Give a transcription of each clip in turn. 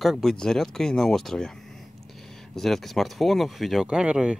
Как быть зарядкой на острове? Зарядкой смартфонов, видеокамеры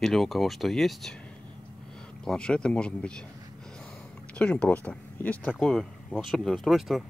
или у кого что есть. Планшеты, может быть. Все очень просто. Есть такое волшебное устройство.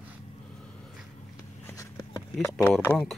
Есть Powerbank.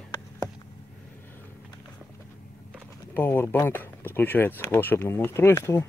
Powerbank подключается к волшебному устройству.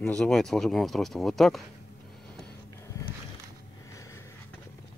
Называется волшебное устройство вот так.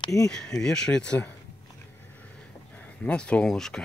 И вешается на солнышко.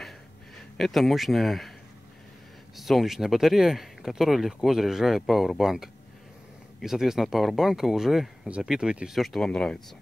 Это мощная солнечная батарея, которая легко заряжает Powerbank. И, соответственно, от Powerbank уже запитываете все, что вам нравится.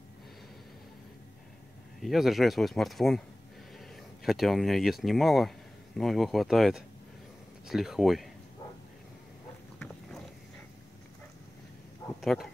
Я заряжаю свой смартфон, хотя он у меня ест немало, но его хватает с лихвой. Вот так.